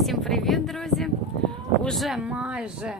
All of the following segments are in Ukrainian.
Усім привіт, друзі! Уже майже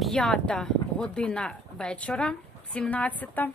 п'ята година вечора, 17-та.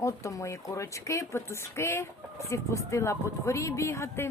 От то мої курочки, петушки. Всіх пустила по дворі бігати.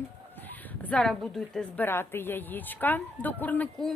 Зараз буду йти збирати яєчка до курнику.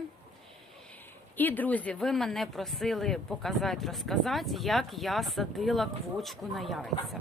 І, друзі, ви мене просили показати, розказати, як я садила квочку на яйця.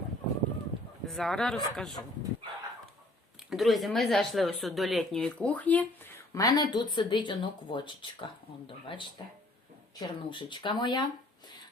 Зараз розкажу. Друзі, ми зайшли ось до літньої кухні. У мене тут сидить оно квочечка. Он, бачите, чернушечка моя.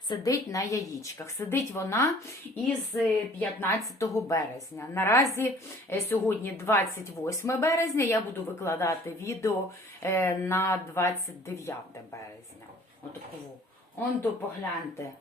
Сидить на яєчках. Сидить вона із е, 15 березня. Наразі е, сьогодні 28 березня. Я буду викладати відео е, на 29 березня. Отаку. Он до погляньте.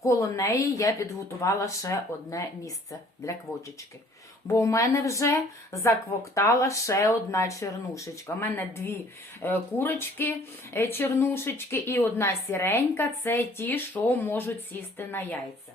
Коло неї я підготувала ще одне місце для квочечки. Бо у мене вже заквоктала ще одна чернушечка. У мене дві е, курочки е, чернушечки і одна сіренька це ті, що можуть сісти на яйця.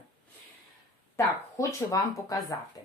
Так, хочу вам показати.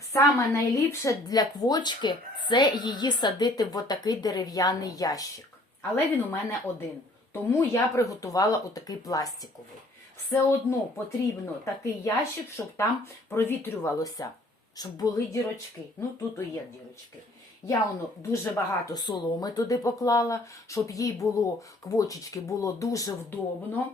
Саме найліпше для квочки це її садити в отакий дерев'яний ящик. Але він у мене один. Тому я приготувала отакий пластиковий. Все одно потрібно такий ящик, щоб там провітрювалося, щоб були дірочки. Ну тут і є дірочки. Я воно дуже багато соломи туди поклала, щоб їй було квочечки було дуже вдобно.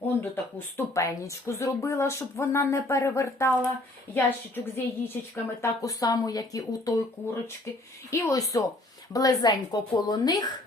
Он до таку ступенечку зробила, щоб вона не перевертала ящичок з яєчечками, таку саму, як і у той курочки. І ось о, близенько коло них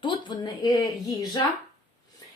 тут е, їжа,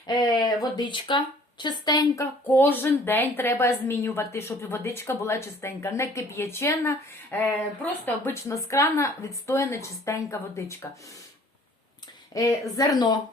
е, водичка чистенька. Кожен день треба змінювати, щоб водичка була чистенька. Не кип'ячена, е, просто обично з крана відстояна чистенька водичка. Е, зерно.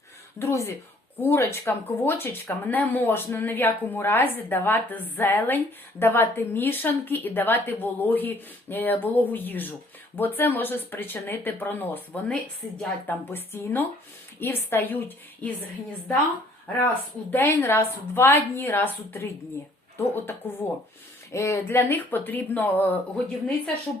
Друзі, курочкам, квочечкам не можна ні в якому разі давати зелень, давати мішанки і давати вологі, е, вологу їжу. Бо це може спричинити пронос. Вони сидять там постійно і встають із гнізда раз у день, раз у два дні, раз у три дні. То отаково. Е, Для них потрібно е, годівниця, щоб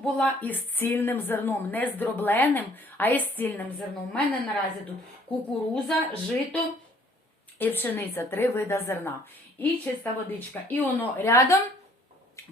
була із цільним зерном, не з дробленим, а із цільним зерном. У мене наразі тут кукуруза, жито і пшениця, три вида зерна. І чиста водичка. І воно рядом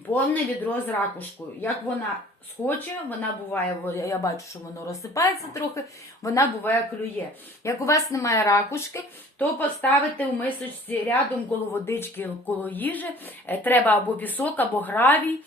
повне відро з ракушкою. Як вона схоче, вона буває, я бачу, що воно розсипається трохи, вона буває клює. Як у вас немає ракушки, то поставити в мисочці рядом коло водички, коло їжі. Е, Треба або пісок, або гравій,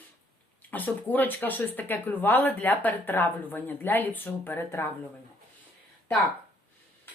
щоб курочка щось таке клювала для перетравлювання, для ліпшого перетравлювання. Так,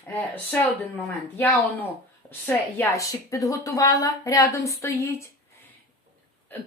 е, ще один момент. Я воно ще ящик підготувала, рядом стоїть.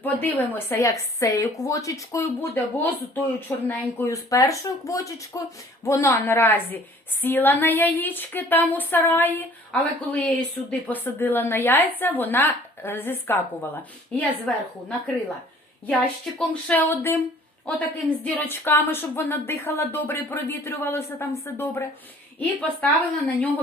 Подивимося, як з цією квочечкою буде, бо з тою чорненькою, з першою квочечкою. Вона наразі сіла на яєчки там у сараї, але коли я її сюди посадила на яйця, вона е, зіскакувала. Я зверху накрила ящиком ще одним, отаким з дірочками, щоб вона дихала добре і провітрювалося там все добре. І поставила на нього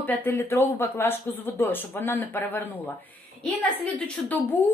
5-літрову баклажку з водою, щоб вона не перевернула. І на слідучу добу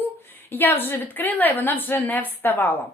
я вже відкрила і вона вже не вставала.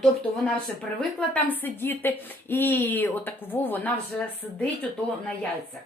Тобто вона вже привикла там сидіти, і отаково вона вже сидить ото на яйцях.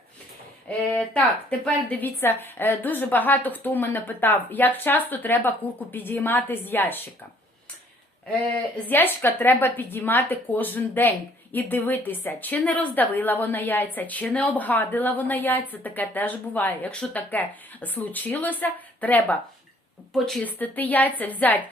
Е, так, тепер дивіться, е, дуже багато хто мене питав, як часто треба курку підіймати з ящика. Е, з ящика треба підіймати кожен день і дивитися, чи не роздавила вона яйця, чи не обгадила вона яйця. Таке теж буває. Якщо таке случилося, треба почистити яйця, взяти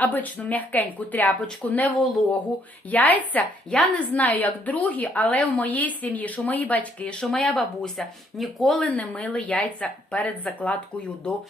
обичну м'якеньку тряпочку, не вологу. Яйця, я не знаю, як другі, але в моїй сім'ї, що мої батьки, що моя бабуся ніколи не мили яйця перед закладкою до.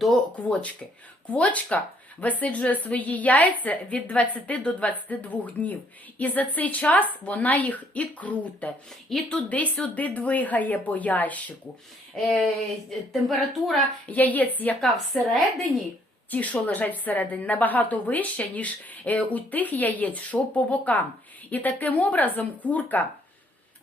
до квочки. Квочка висиджує свої яйця від 20 до 22 днів. І за цей час вона їх і круте, і туди-сюди двигає по ящику. Е, температура яєць, яка всередині, ті, що лежать всередині, набагато вища, ніж е, у тих яєць, що по бокам. І таким образом курка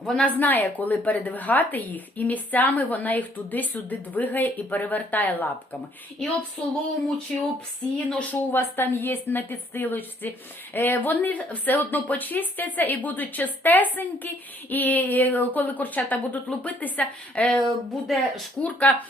Вона знає, коли передвигати їх, і місцями вона їх туди-сюди двигає і перевертає лапками. І об солому чи об сіно, що у вас там є на підстилочці, е, вони все одно почистяться і будуть чистесенькі. І е, коли курчата будуть лупитися, е, буде шкурка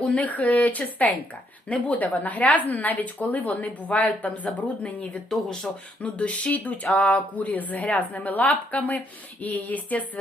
у них чистенька. Не буде вона грязна, навіть коли вони бувають там забруднені від того, що ну дощі йдуть, а курі з грязними лапками, і,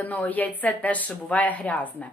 звісно, яйце теж буває грязне.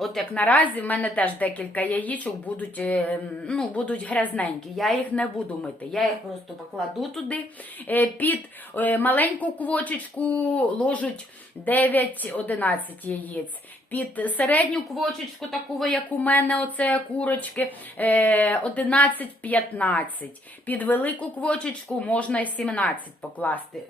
От як наразі в мене теж декілька яєчок будуть, е, ну, будуть грязненькі. Я їх не буду мити. Я їх просто покладу туди. Е, Під е, маленьку квочечку ложуть 9-11 яєць. Під середню квочечку, таку як у мене, оце курочки, е, 11-15. Під велику квочечку можна і 17 покласти.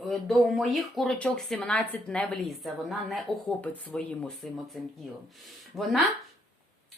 Е, До моїх курочок 17 не влізе, вона не охопить своїм усім оцим тілом. Вона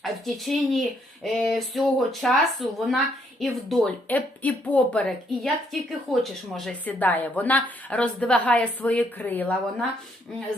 в течение е, всього часу вона і вдоль, і, і поперек, і як тільки хочеш, може, сідає. Вона роздвигає свої крила, вона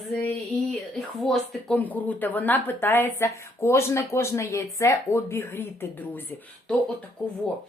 з, і хвостиком круте, вона питається кожне кожне яйце обігріти, друзі. То отаково.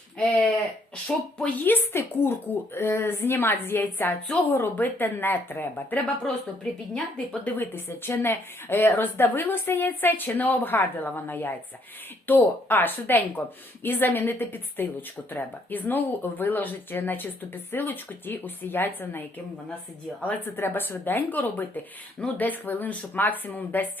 Е, щоб поїсти курку, е, знімати з яйця, цього робити не треба. Треба просто припідняти і подивитися, чи не е, роздавилося яйце, чи не обгадила вона яйця. То, а, швиденько, і замінити підстилочку треба. І знову виложити на чисту підстилочку ті усі яйця, на яким вона сиділа. Але це треба швиденько робити, ну, десь хвилин, щоб максимум 10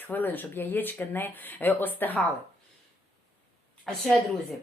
хвилин, щоб яєчки не е, остигали. А ще, друзі.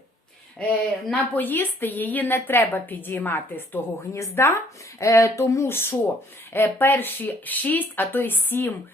Е, На поїсти її не треба підіймати з того гнізда, е, тому що е, перші 6, а то й 7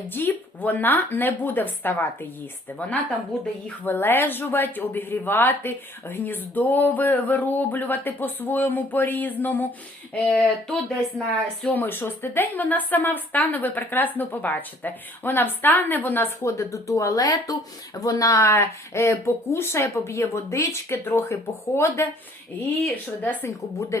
діб вона не буде вставати їсти. Вона там буде їх вилежувати, обігрівати, гніздо вироблювати по-своєму, по-різному. Е, То десь на 7-6 день вона сама встане, ви прекрасно побачите. Вона встане, вона сходить до туалету, вона е, покушає, поб'є водички, трохи походить і швидесенько буде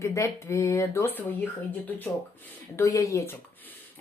піде до своїх діточок, до яєчок.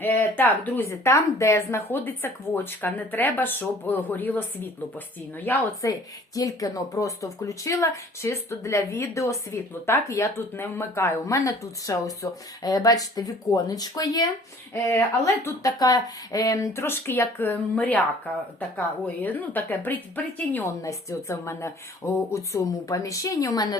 Е, так, друзі, там, де знаходиться квочка, не треба, щоб е, горіло світло постійно. Я оце тільки но просто включила чисто для відео світло. Так, я тут не вмикаю. У мене тут ще ось, е, бачите, віконечко є, е, але тут така е, трошки як е, мряка, така, ой, ну таке при- притіньонність оце в мене у, у цьому поміщенні. У мене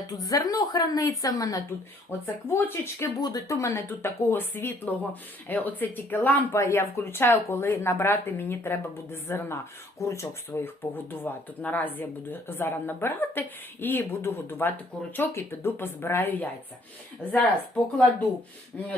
тут зерно храниться, в мене тут оце квочечки будуть, то в мене тут такого світлого, е, оце тільки лампа, я включаю, коли набрати мені треба буде зерна, курочок своїх погодувати. Тут наразі я буду зараз набирати і буду годувати курочок і піду позбираю яйця. Зараз покладу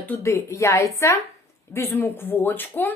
туди яйця. Візьму квочку.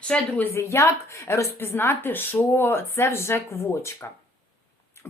Ще, друзі, як розпізнати, що це вже квочка?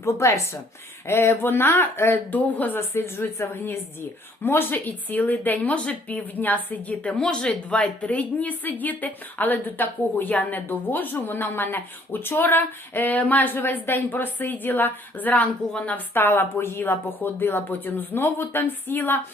По-перше, е, вона е, довго засиджується в гнізді. Може і цілий день, може півдня сидіти, може і два і три дні сидіти, але до такого я не довожу. Вона в мене учора е, майже весь день просиділа. Зранку вона встала, поїла, походила, потім знову там сіла.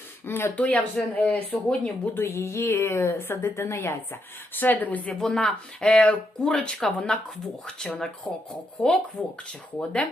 То я вже сьогодні буду її садити на яйця. Ще, друзі, вона курочка, вона квохче, вона хок-хок-хок, квокче ходить.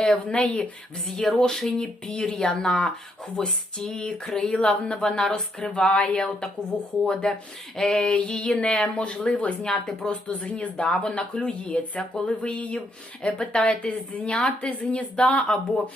Е, В неї вз'єрошені пір'я на хвості, крила вона розкриває, отаку виходить. Е, Її неможливо зняти просто з гнізда, вона клюється, коли ви її е, питаєте зняти з гнізда або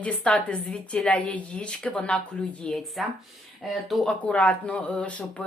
дістати звідтіля яєчки, вона клюється. То акуратно, щоб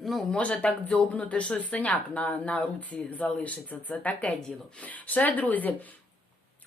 ну, може так дзьобнути, що синяк на, на руці залишиться. Це таке діло. Ще, друзі,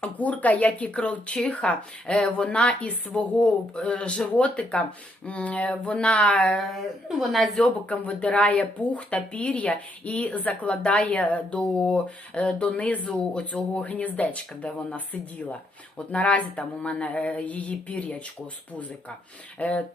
Курка, як і кролчиха, е, вона із свого е, животика, е, вона, ну, вона дзьобиком видирає пух та пір'я і закладає до, донизу оцього гніздечка, де вона сиділа. От наразі там у мене її пір'ячко з пузика.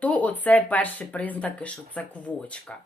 То оце перші признаки, що це квочка.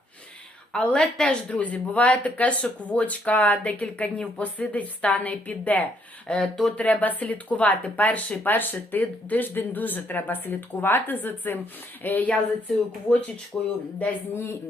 Але теж, друзі, буває таке, що квочка декілька днів посидить, встане і піде. Е, То треба слідкувати. Перший перший тиждень дуже треба слідкувати за цим. Е, Я за цією квочечкою десь дні,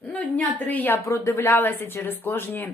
ну, дня три я продивлялася через кожні.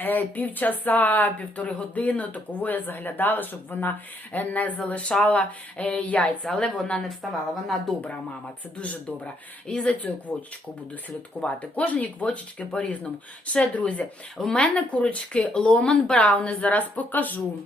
Е, Півчаса, півтори години такого я заглядала, щоб вона е, не залишала е, яйця, але вона не вставала. Вона добра мама, це дуже добра. І за цю квочечку буду слідкувати. Кожній квочечки по-різному. Ще, друзі, у мене курочки Ломан Брауни, зараз покажу.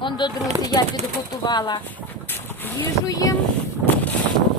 Он до друзі, я підготувала їжу їм,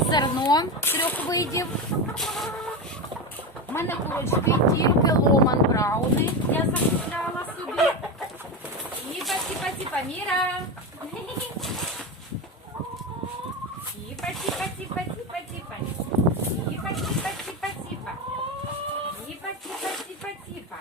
зерно трьох видів. У мене курочки тільки Ломан Брауни. Я закупляла собі. Тіпа, тіпа, тіпа, Міра. Тіпа, тіпа, тіпа, тіпа, тіпа. Тіпа, тіпа, тіпа, тіпа. Тіпа, тіпа, тіпа, тіпа.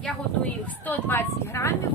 Я готую їх 120 грамів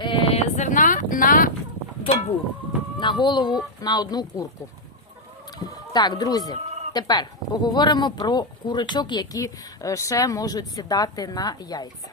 е, зерна на добу, на голову на одну курку. Так, друзі, тепер поговоримо про курочок, які е, ще можуть сідати на яйця.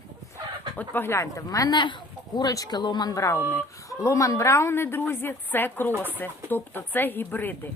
От погляньте, в мене курочки Ломан Брауни. Ломан Брауни, друзі, це кроси, тобто це гібриди.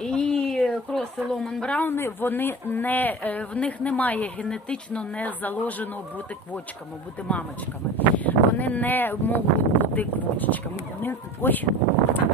І кроси Ломан Брауни, вони не, е, в них немає генетично не заложено бути квочками, бути мамочками. Вони не можуть бути квочечками. Вони ой,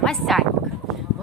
масянька.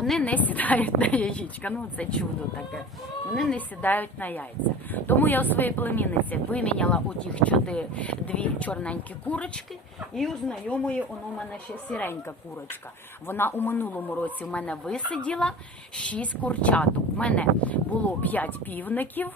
Вони не сідають на яєчка. Ну це чудо таке. Вони не сідають на яйця. Тому я у своїй племінниці виміняла у тих чотири дві чорненькі курочки, і у знайомої воно у мене ще сіренька курочка. Вона у минулому році в мене висиділа шість курчаток. У мене було п'ять півників.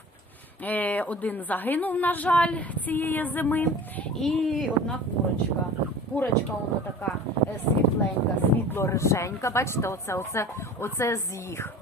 Е, Один загинув, на жаль, цієї зими, і одна курочка. Курочка вона така е, світленька, світло-риженька. Бачите, оце, оце, оце з їх.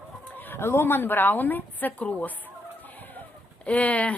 Ломан Брауни це крос. Е,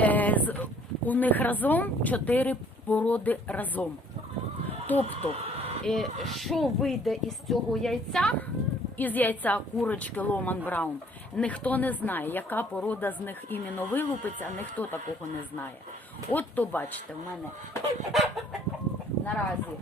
е, з, у них разом чотири породи разом. Тобто, е, що вийде із цього яйця, із яйця курочки Ломан Браун, ніхто не знає, яка порода з них іменно вилупиться, ніхто такого не знає. От то бачите, в мене наразі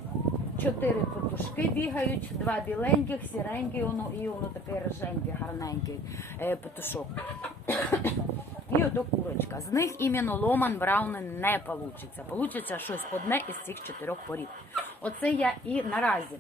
чотири петушки бігають, два біленьких, сіренький, воно і воно такий риженький, гарненький е, петушок. І ото курочка. З них іменно Ломан Брауни не получиться. Получиться щось одне із цих чотирьох порід. Оце я і наразі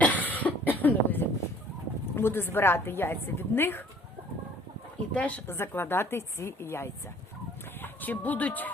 буду збирати яйця від них і теж закладати ці яйця. Чи будуть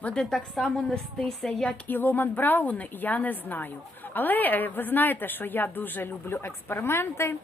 вони так само нестися, як і Ломан Брауни, я не знаю. Але е, ви знаєте, що я дуже люблю експерименти,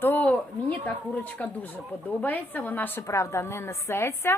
то мені та курочка дуже подобається. Вона ще правда не несеться.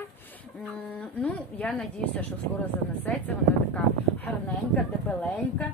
Ну, я надіюся, що скоро занесеться. Вона така гарненька, дебеленька.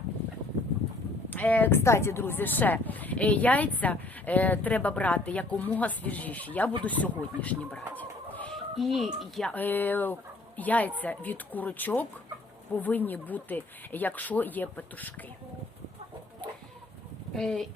Е, Кстати, друзі, ще е, яйця е, треба брати якомога свіжіші. Я буду сьогоднішні брати. І е, яйця від курочок повинні бути, якщо є петушки.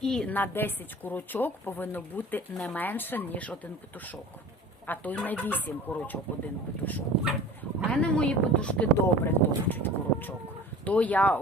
І на 10 курочок повинно бути не менше, ніж один петушок. А то й на 8 курочок один петушок. У мене мої петушки добре товчуть курочок. То я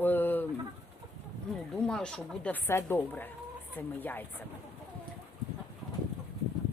ну, думаю, що буде все добре з цими яйцями.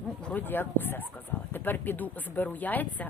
Ну, вроді як усе сказала. Тепер піду зберу яйця,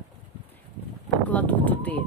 покладу туди,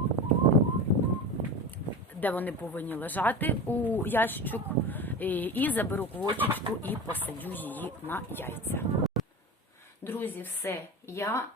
де вони повинні лежати у ящичок, і, і заберу квочечку і посадю її на яйця. Друзі, все, я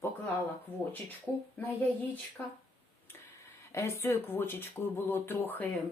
поклала квочечку на яєчка. Е, З цією квочечкою було трохи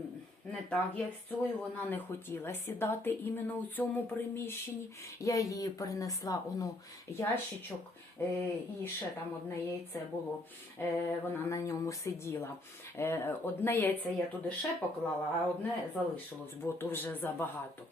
не так, як з цією. Вона не хотіла сідати іменно у цьому приміщенні. Я її принесла оно ящичок, е, і ще там одне яйце було. е, Вона на ньому сиділа. Е, Одне яйце я туди ще поклала, а одне залишилось, бо то вже забагато.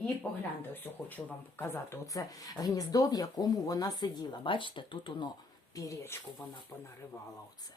І погляньте, ось хочу вам показати. Оце гніздо, в якому вона сиділа. Бачите, тут воно пір'ячку вона понаривала. Оце.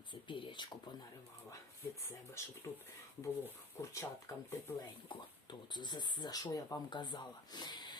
Оце пір'ячку понаривала від себе, щоб тут було курчаткам тепленько. То за, за що я вам казала.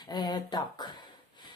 Е, так,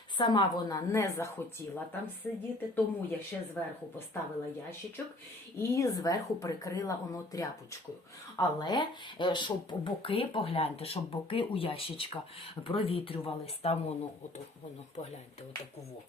сама вона не захотіла там сидіти, тому я ще зверху поставила ящичок і зверху прикрила воно тряпочкою. Але е, щоб боки, погляньте, щоб боки у ящичка провітрювались, там воно, ото, воно, погляньте, отаку.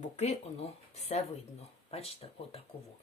Боки, воно все видно. Бачите, отаково.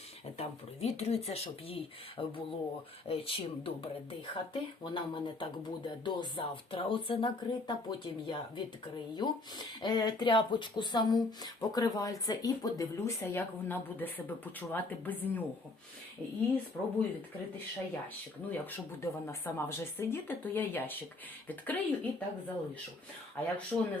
Там провітрюється, щоб їй було е, чим добре дихати. Вона в мене так буде до завтра. Оце накрита. Потім я відкрию е, тряпочку саму покривальця і подивлюся, як вона буде себе почувати без нього. І спробую відкрити ще ящик. Ну, якщо буде вона сама вже сидіти, то я ящик відкрию і так залишу. А якщо не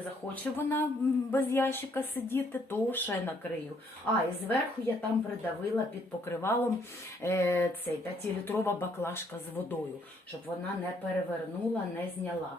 захоче вона без ящика сидіти, то ще накрию. А, і зверху я там придавила під покривалом е, цей п'ятилітрова баклажка з водою, щоб вона не перевернула, не зняла.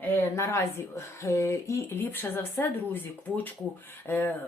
Е, наразі е, і ліпше за все, друзі, квочку е,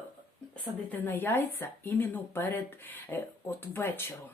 садити на яйця іменно перед е, от вечором.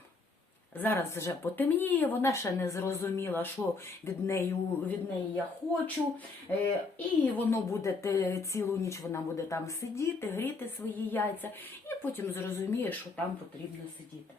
Зараз вже потемніє, вона ще не зрозуміла, що від неї, від неї я хочу. Е, і воно буде цілу ніч вона буде там сидіти, гріти свої яйця, і потім зрозуміє, що там потрібно сидіти.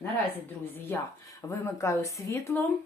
Наразі, друзі, я вимикаю світло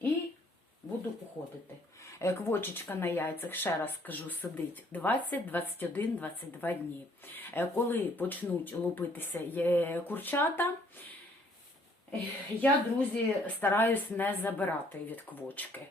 і буду уходити. Е, Квочечка на яйцях, ще раз скажу, сидить 20, 21, 22 дні. Е, Коли почнуть лупитися курчата, я, друзі, стараюсь не забирати від квочки.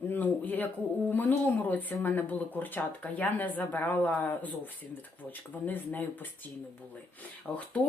Ну, як у, минулому році в мене були курчатка, я не забирала зовсім від квочки. Вони з нею постійно були. Хто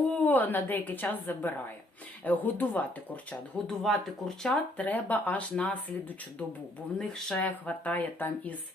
на деякий час забирає? Е, Годувати курчат. Годувати курчат треба аж на слідучу добу, бо в них ще хватає там із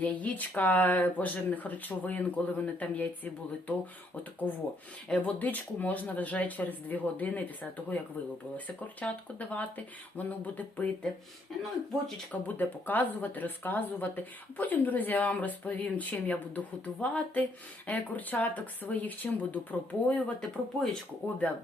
яєчка, поживних речовин, коли вони там яйці були, то отаково. Е, Водичку можна вже через 2 години після того, як вилупилося курчатку давати, воно буде пити. Ну і бочечка буде показувати, розказувати. Потім, друзі, я вам розповім, чим я буду годувати е, курчаток своїх, чим буду пропоювати. Пропоєчку обя-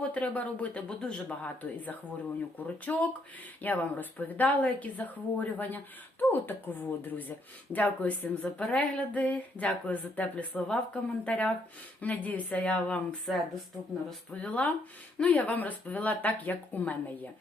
обов'язково треба робити, бо дуже багато і захворювань у курочок. Я вам розповідала, які захворювання. То отаково, друзі. Дякую всім за перегляди, дякую за теплі слова в коментарях. Надіюся, я вам все доступно розповіла. Ну, я вам розповіла так, як у мене є.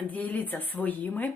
Діліться своїми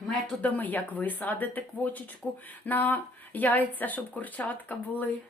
методами, як ви садите квочечку на яйця, щоб курчатка були.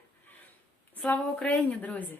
Слава Україні, друзі!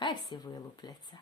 Хай всі вилупляться.